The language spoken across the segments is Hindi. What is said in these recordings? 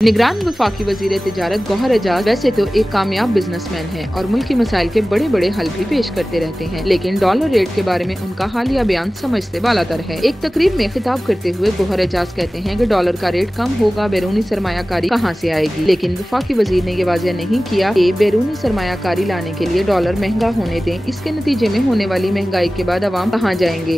निगरान वफाकी वज़ीर तजारत गौहर एजाज वैसे तो एक कामयाब बिजनेसमैन है और मुल्की मसाइल के बड़े बड़े हल भी पेश करते रहते हैं। लेकिन डॉलर रेट के बारे में उनका हालिया बयान समझ से बालातर है। एक तकरीब में खिताब करते हुए गौहर एजाज कहते हैं कि डॉलर का रेट कम होगा, बैरूनी सरमाकारी कहाँ से आएगी? लेकिन वफाकी वज़ीर ने ये वाजिया नहीं किया कि बैरूनी सरमाकारी लाने के लिए डॉलर महँगा होने दें। इसके नतीजे में होने वाली महँगाई के बाद आवाम कहाँ जाएँगे?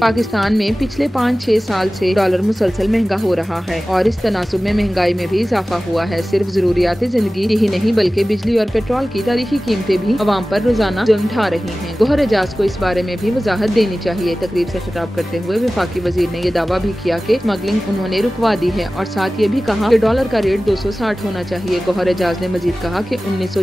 पाकिस्तान में पिछले पाँच छह साल ऐसी डॉलर मुसलसल महँगा हो रहा है और इस तनासब में महँगाई में भी इजाफा हुआ है। सिर्फ़ जरूरियात ज़िंदगी ही नहीं, बल्कि बिजली और पेट्रोल की तारीखी कीमतें भी आवाम पर रोज़ाना ढा रही हैं। गोहर एजाज को इस बारे में भी वजाहत देनी चाहिए। तकरीब से खिताब करते हुए विफाकी वज़ीर ने यह दावा भी किया कि स्मगलिंग उन्होंने रुकवा दी है और साथ ये भी कहा कि डॉलर का रेट 260 होना चाहिए। गोहर एजाज ने मजीद कहा कि उन्नीस सौ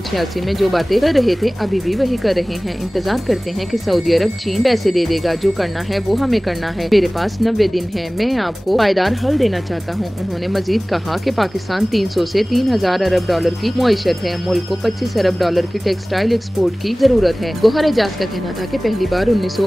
छियासी में जो बातें कर रहे थे, अभी भी वही कर रहे हैं। इंतज़ार करते हैं कि सऊदी अरब चीन पैसे दे देगा। जो करना है, वो हमें करना है। मेरे पास नब्बे दिन है। मैं आपको पायदार हल देना चाहता हूँ। उन्होंने मजीद कहा की पाकिस्तान तीन सौ ऐसी तीन हज़ार अरब डॉलर की मीशत है। मुल्क को पच्चीस अरब डॉलर की टेक्सटाइल एक्सपोर्ट की ज़रूरत है। गोहर एजाज का कहना था की पहली बार उन्नीस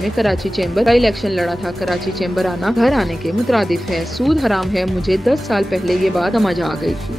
में कराची चैम्बर का इलेक्शन लड़ा था। कराची चैम्बर आना घर आने के मुतरदिफ है। सूद हराम है। मुझे दस साल पहले ये बात समझ आ गई थी।